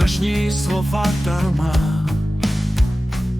страшні слова дарма.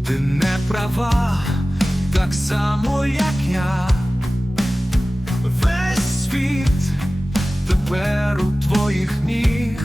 Ти не права, так само, як я. Весь світ тепер у твоїх ніг.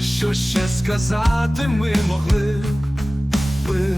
Що ще сказати ми могли би,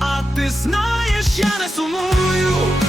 а ти знаєш, я не сумую.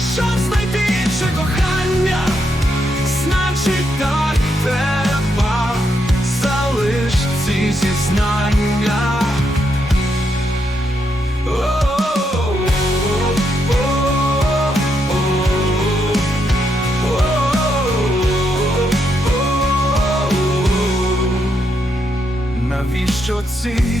Навіщо ці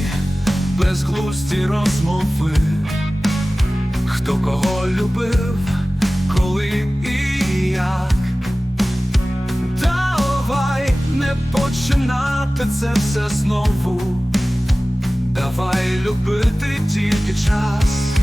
безглузді розмови? Хто кого любив, коли і як? Давай не починати це все знову. Давай любити тільки час.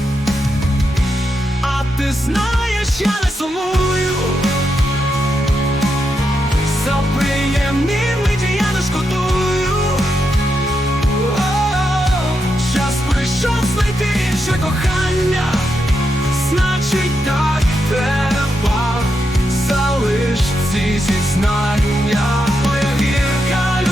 А ти знаєш, я не сумую. Cię kocham